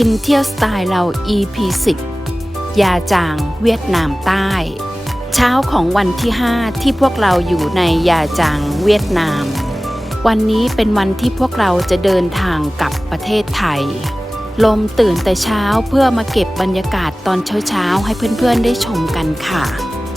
กินเที่ยวสไตล์เรา EP 10ยาจางเวียดนามใต้ เช้าของวันที่ 5 ที่พวกเราอยู่ในยาจางเวียดนาม วันนี้เป็นวันที่พวกเราจะเดินทางกลับประเทศไทย ลมตื่นแต่เช้าเพื่อมาเก็บบรรยากาศตอนเช้าๆให้เพื่อนๆได้ชมกันค่ะ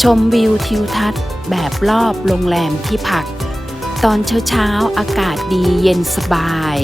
ชมวิวทิวทัศน์ แบบรอบโรงแรมที่พัก ตอนเช้าๆอากาศดีเย็นสบาย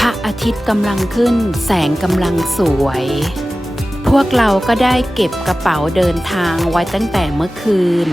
พระอาทิตย์กำลังขึ้น แสงกำลังสวย พวกเราก็ได้เก็บกระเป๋าเดินทางไว้ตั้งแต่เมื่อคืน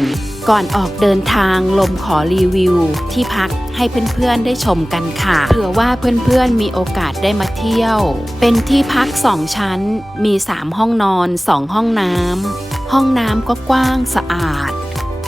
ก่อนออกเดินทางลมขอรีวิว ที่พักให้เพื่อนๆได้ชมกันค่ะเผื่อว่าเพื่อนๆมีโอกาสได้มาเที่ยว เป็นที่พักสองชั้น มี 3 ห้องนอน2ห้องน้ำห้องน้ำก็กว้างสะอาด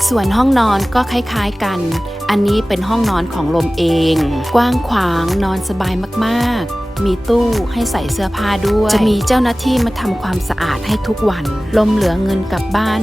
ส่วนห้องนอนก็คล้ายๆกัน อันนี้เป็นห้องนอนของลมเอง กว้างขวางนอนสบายมากๆ มีตู้ให้ใส่เสื้อผ้าด้วย จะมีเจ้าหน้าที่มาทำความสะอาดให้ทุกวัน ลมเหลือเงินกลับบ้าน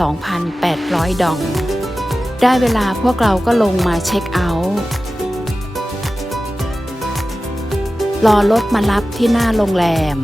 12,800 ดอง ได้เวลาพวกเราก็ลงมาเช็คเอาท์รอรถมารับที่หน้าโรงแรม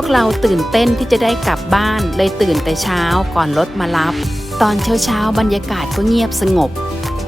พวกเราตื่นเต้นที่จะได้กลับบ้านเลยตื่นแต่เช้าก่อนรถมารับ ตอนเช้าเช้าๆบรรยากาศก็เงียบสงบ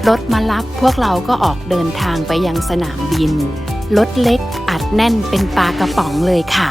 รถมารับพวกเราก็ออกเดินทางไปยังสนามบิน รถเล็กอัดแน่นเป็นปลากระป๋องเลยค่ะ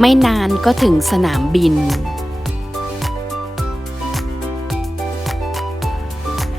ไม่นานก็ถึงสนามบิน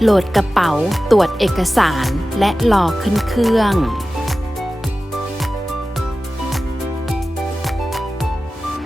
โหลดกระเป๋าตรวจเอกสารและรอขึ้นเครื่อง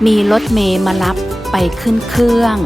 มีรถเมย์มารับไปขึ้นเครื่อง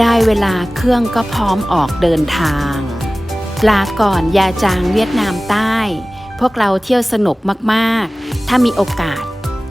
ได้เวลาเครื่องก็พร้อมออกเดินทาง ลาก่อนยาจางเวียดนามใต้ พวกเราเที่ยวสนุกมาก ๆ ถ้ามีโอกาส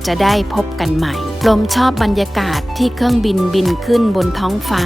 จะได้พบกันใหม่ ลมชอบบรรยากาศที่เครื่องบินบินขึ้นบนท้องฟ้า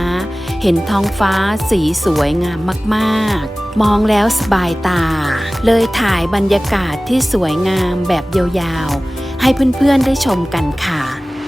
เห็นท้องฟ้าสีสวยงามมาก ๆ มองแล้วสบายตา เลยถ่ายบรรยากาศที่สวยงามแบบยาวๆ ให้เพื่อน ๆ ได้ชมกันค่ะ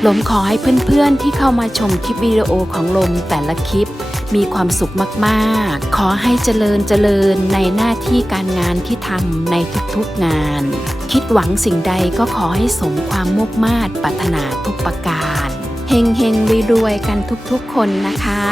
ลมขอให้เพื่อน ๆ ที่เข้ามาชมคลิปวิดีโอของลมแต่ละคลิป มีความสุขมากๆ ขอให้เจริญเจริญในหน้าที่การงานที่ทำในทุกๆงาน คิดหวังสิ่งใดก็ขอให้สมความมุ่งมา่ปรารถนาทุกประการเฮงเฮงรวยๆกันทุกๆคนนะคะ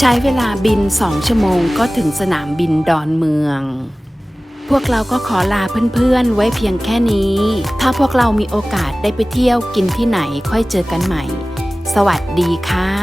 ใช้เวลาบินสองชั่วโมงก็ถึงสนามบินดอนเมือง พวกเราก็ขอลาเพื่อนๆ ไว้เพียงแค่นี้ ถ้าพวกเรามีโอกาสได้ไปเที่ยวกินที่ไหนค่อยเจอกันใหม่ สวัสดีค่ะ